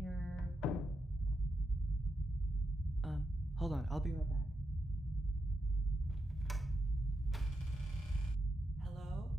here. Um, hold on, I'll be right back. Hello?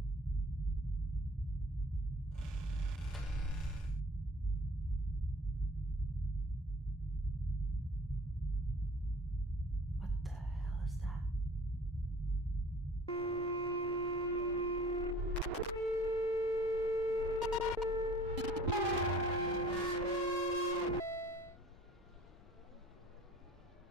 What the hell is that?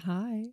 Hi.